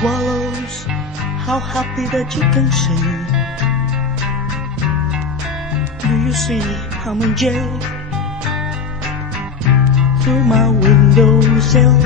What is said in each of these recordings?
swallows, how happy that you can sing. Do you see I'm in jail? Through my windowsill,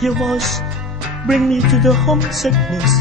your voice bring me to the homesickness.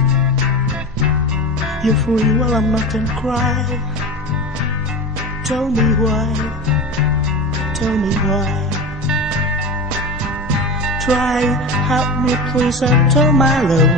You're free while I'm not and cry. Tell me why, tell me why. Try, help me please my love.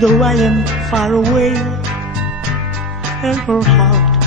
Though I am far away, in her heart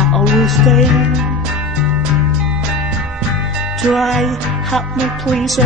I always stay. Try, help me please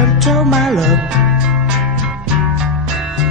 my love.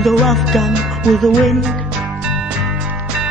Though I've gone with the wind,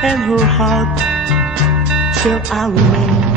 and her heart still I remain.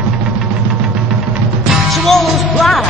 Swallows fly, fly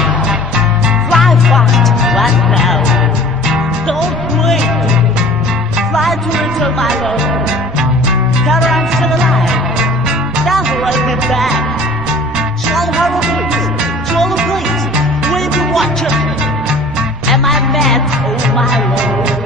fly my love. Tell her I'm still alive, never let me back. Swallow harbor please, swallow please, wave your watch at me. Am I mad? Oh my lord.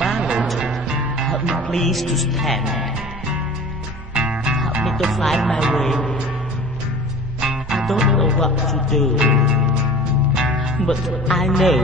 My lord, help me please to stand. Help me to find my way. I don't know what to do. But I know,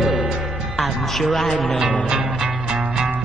I'm sure I know,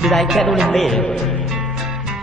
that I can only live.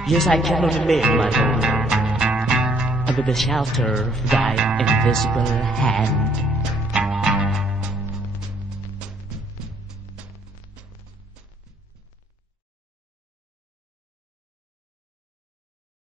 Yes, I can only live, my lord, under the shelter of thy invisible hand.